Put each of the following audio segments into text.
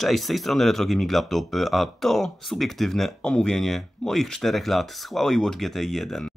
Cześć, z tej strony Retro Gaming Laptop, a to subiektywne omówienie moich 4 lat z Huawei Watch GT 1.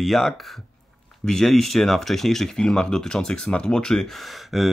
Jak widzieliście na wcześniejszych filmach dotyczących smartwatchy,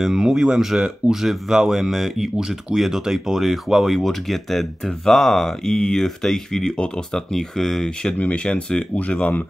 mówiłem, że używałem i użytkuję do tej pory Huawei Watch GT 2 i w tej chwili od ostatnich 7 miesięcy używam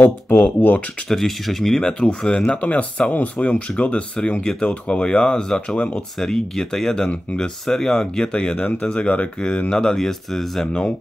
Oppo Watch 46 mm, natomiast całą swoją przygodę z serią GT od Huawei zacząłem od serii GT1. Seria GT1, ten zegarek nadal jest ze mną.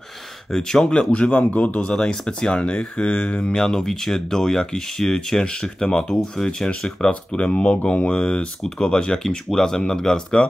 Ciągle używam go do zadań specjalnych, mianowicie do jakichś cięższych tematów, cięższych prac, które mogą skutkować jakimś urazem nadgarstka.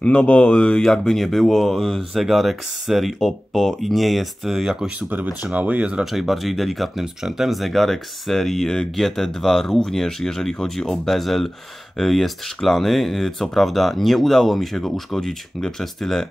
No bo y, jakby nie było, y, zegarek z serii Oppo nie jest y, jakoś super wytrzymały, jest raczej bardziej delikatnym sprzętem. Zegarek z serii GT2 również, jeżeli chodzi o bezel, jest szklany. Co prawda nie udało mi się go uszkodzić przez tyle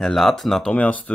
lat, natomiast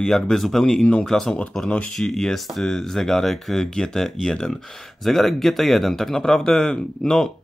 jakby zupełnie inną klasą odporności jest zegarek GT1. Zegarek GT1 tak naprawdę, no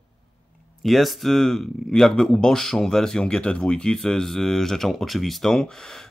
jest y, jakby uboższą wersją GT2, co jest y, rzeczą oczywistą.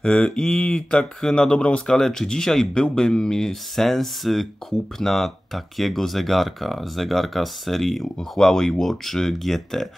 Y, I tak na dobrą skalę, czy dzisiaj byłby sens kupna takiego zegarka, zegarka z serii Huawei Watch GT?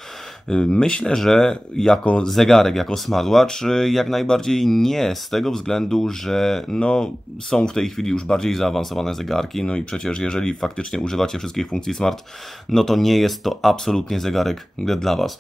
Myślę, że jako zegarek, jako smartwatch jak najbardziej nie, z tego względu, że no, są w tej chwili już bardziej zaawansowane zegarki, no i przecież jeżeli faktycznie używacie wszystkich funkcji smart, no to nie jest to absolutnie zegarek dla Was.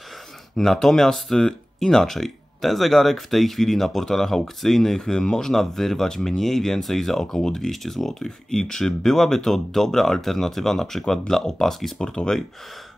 Natomiast inaczej, ten zegarek w tej chwili na portalach aukcyjnych można wyrwać mniej więcej za około 200 zł. I czy byłaby to dobra alternatywa na przykład dla opaski sportowej?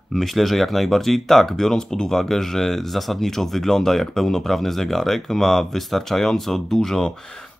Myślę, że jak najbardziej tak, biorąc pod uwagę, że zasadniczo wygląda jak pełnoprawny zegarek, ma wystarczająco dużo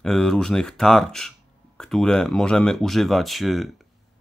e, różnych tarcz, które możemy używać e,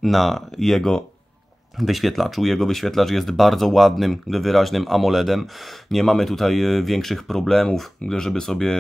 na jego wyświetlaczu. Jego wyświetlacz jest bardzo ładnym, wyraźnym AMOLEDem. Nie mamy tutaj e, większych problemów, żeby sobie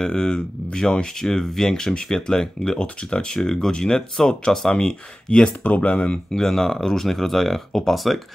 wziąć w większym świetle, odczytać godzinę, co czasami jest problemem na różnych rodzajach opasek.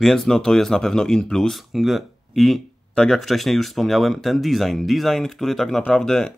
Więc no to jest na pewno in plus. I tak jak wcześniej już wspomniałem, ten design. Design, który tak naprawdę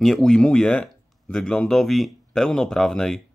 nie ujmuje wyglądowi pełnoprawnej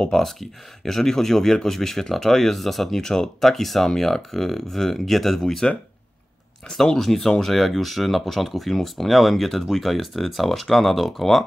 opaski. Jeżeli chodzi o wielkość wyświetlacza, jest zasadniczo taki sam jak w GT2, z tą różnicą, że jak już na początku filmu wspomniałem, GT2 jest cała szklana dookoła,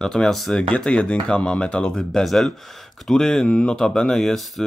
natomiast GT1 ma metalowy bezel, który notabene jest, y,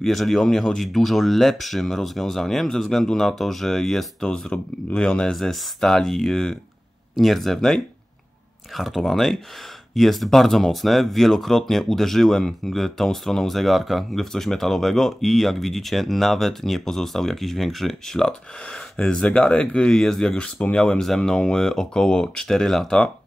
jeżeli o mnie chodzi, dużo lepszym rozwiązaniem, ze względu na to, że jest to zrobione ze stali y, nierdzewnej, hartowanej, jest bardzo mocne. Wielokrotnie uderzyłem tą stroną zegarka w coś metalowego i jak widzicie nawet nie pozostał jakiś większy ślad. Zegarek jest, jak już wspomniałem, ze mną około 4 lata.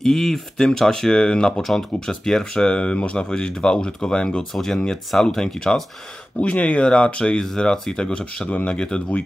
I w tym czasie na początku przez pierwsze, można powiedzieć, dwa użytkowałem go codziennie caluteńki czas. Później raczej z racji tego, że przyszedłem na GT2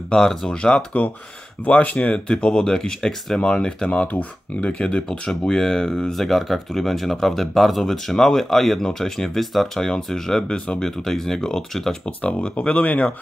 bardzo rzadko, właśnie typowo do jakichś ekstremalnych tematów, gdy kiedy potrzebuję zegarka, który będzie naprawdę bardzo wytrzymały, a jednocześnie wystarczający, żeby sobie tutaj z niego odczytać podstawowe powiadomienia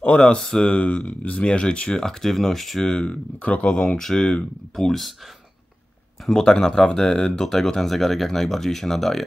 oraz y, zmierzyć aktywność y, krokową czy puls bo tak naprawdę do tego ten zegarek jak najbardziej się nadaje.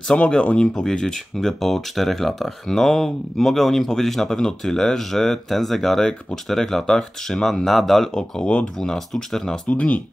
Co mogę o nim powiedzieć po czterech latach? No, mogę o nim powiedzieć na pewno tyle, że ten zegarek po czterech latach trzyma nadal około 12-14 dni.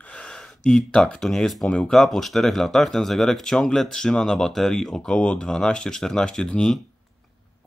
I tak, to nie jest pomyłka, po czterech latach ten zegarek ciągle trzyma na baterii około 12-14 dni,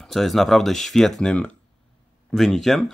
co jest naprawdę świetnym wynikiem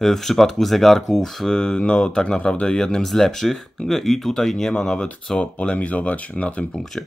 w przypadku zegarków y, no tak naprawdę jednym z lepszych i tutaj nie ma nawet co polemizować na tym punkcie.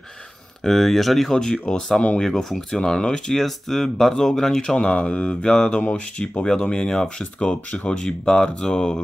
Jeżeli chodzi o samą jego funkcjonalność, jest bardzo ograniczona. Wiadomości, powiadomienia, wszystko przychodzi bardzo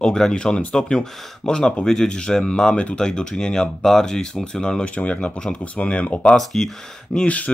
ograniczonym stopniu. Można powiedzieć, że mamy tutaj do czynienia bardziej z funkcjonalnością, jak na początku wspomniałem, opaski, niż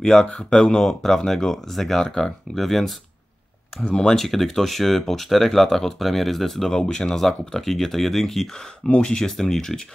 jak pełnoprawnego zegarka. Więc W momencie, kiedy ktoś e, po czterech latach od premiery zdecydowałby się na zakup takiej GT1, musi się z tym liczyć.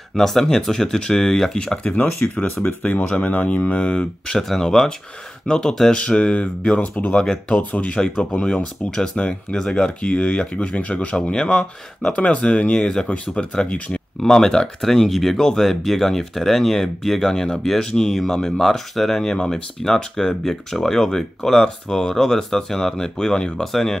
Następnie, co się tyczy jakichś aktywności, które sobie tutaj możemy na nim e, przetrenować, no to też e, biorąc pod uwagę to, co dzisiaj proponują współczesne zegarki, jakiegoś większego szału nie ma, natomiast nie jest jakoś super tragicznie. Mamy tak, treningi biegowe, bieganie w terenie, bieganie na bieżni, mamy marsz w terenie, mamy wspinaczkę, bieg przełajowy, kolarstwo, rower stacjonarny, pływanie w basenie,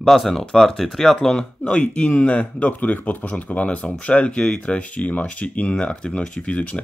basen otwarty, triatlon, no i inne, do których podporządkowane są wszelkie treści i maści inne aktywności fizyczne.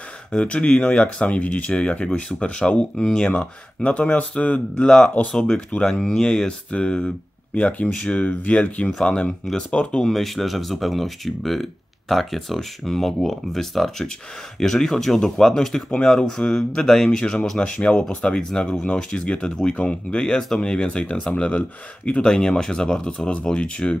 Y, czyli, no jak sami widzicie, jakiegoś super szału nie ma. Natomiast y, dla osoby, która nie jest y, jakimś wielkim fanem sportu, myślę, że w zupełności by takie coś mogło wystarczyć. Jeżeli chodzi o dokładność tych pomiarów, y, wydaje mi się, że można śmiało postawić znak równości z GT2, gdy jest to mniej więcej ten sam level i tutaj nie ma się za bardzo co rozwodzić, y,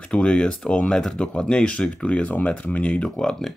który jest o metr dokładniejszy, który jest o metr mniej dokładny.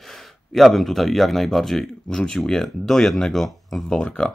Ja bym tutaj jak najbardziej wrzucił je do jednego worka.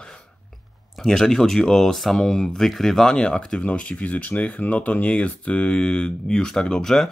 Jeżeli chodzi o samą wykrywanie aktywności fizycznych, no to nie jest y, już tak dobrze.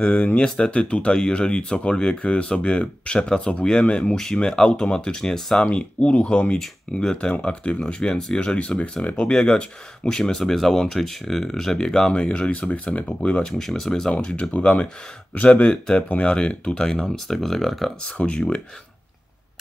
Y, niestety tutaj, jeżeli cokolwiek y, sobie przepracowujemy, musimy automatycznie sami uruchomić y, tę aktywność. Więc jeżeli sobie chcemy pobiegać, musimy sobie załączyć, że biegamy. Jeżeli sobie chcemy popływać, musimy sobie załączyć, że pływamy, żeby te pomiary tutaj nam z tego zegarka schodziły.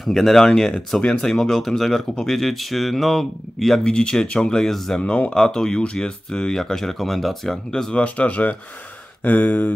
Generalnie, co więcej mogę o tym zegarku powiedzieć? No, jak widzicie, ciągle jest ze mną, a to już jest jakaś rekomendacja. Zwłaszcza, że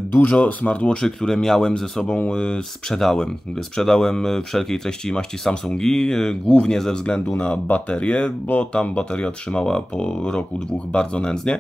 dużo smartwatchy, które miałem ze sobą, y, sprzedałem. Sprzedałem y, wszelkiej treści i maści Samsungi, głównie ze względu na baterię, bo tam bateria trzymała po roku, dwóch bardzo nędznie.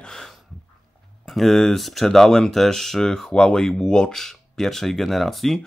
Sprzedałem też Huawei Watch pierwszej generacji,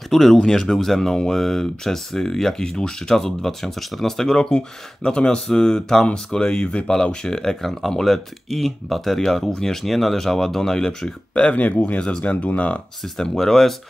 który również był ze mną e, przez jakiś dłuższy czas, od 2014 roku. Natomiast e, tam z kolei wypalał się ekran AMOLED i bateria również nie należała do najlepszych, pewnie głównie ze względu na system Wear OS.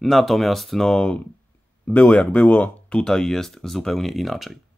Natomiast no, było jak było, tutaj jest zupełnie inaczej.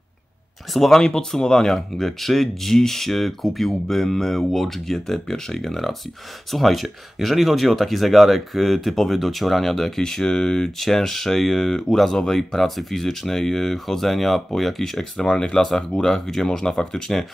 Słowami podsumowania, czy dziś e, kupiłbym Watch GT pierwszej generacji? Słuchajcie, jeżeli chodzi o taki zegarek e, typowy do ciorania, do jakiejś e, cięższej, urazowej pracy fizycznej, chodzenia po jakichś ekstremalnych lasach, górach, gdzie można faktycznie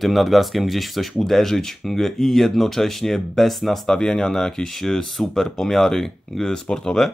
tym nadgarstkiem gdzieś w coś uderzyć i jednocześnie bez nastawienia na jakieś super pomiary sportowe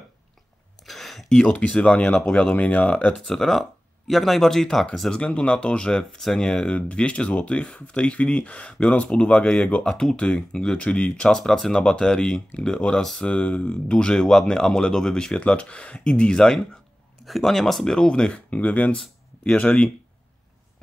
i odpisywanie na powiadomienia, etc., jak najbardziej tak, ze względu na to, że w cenie 200 zł w tej chwili, biorąc pod uwagę jego atuty, czyli czas pracy na baterii oraz y, duży, ładny AMOLEDowy wyświetlacz i design, chyba nie ma sobie równych, więc jeżeli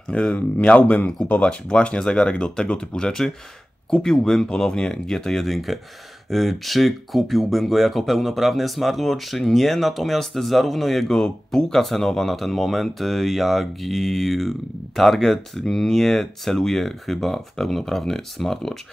y, miałbym kupować właśnie zegarek do tego typu rzeczy, kupiłbym ponownie GT1. Y, czy kupiłbym go jako pełnoprawny smartwatch? Nie, natomiast zarówno jego półka cenowa na ten moment, y, jak i target nie celuje chyba w pełnoprawny smartwatch.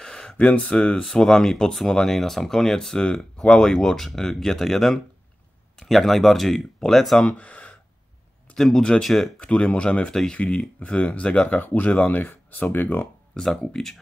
Więc y, słowami podsumowania i na sam koniec, Huawei Watch GT1 jak najbardziej polecam. W tym budżecie, który możemy w tej chwili w zegarkach używanych sobie go zakupić.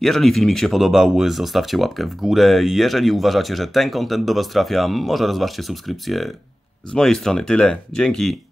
Jeżeli filmik się podobał, zostawcie łapkę w górę. Jeżeli uważacie, że ten kontent do Was trafia, może rozważcie subskrypcję. Z mojej strony tyle. Dzięki.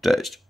Cześć.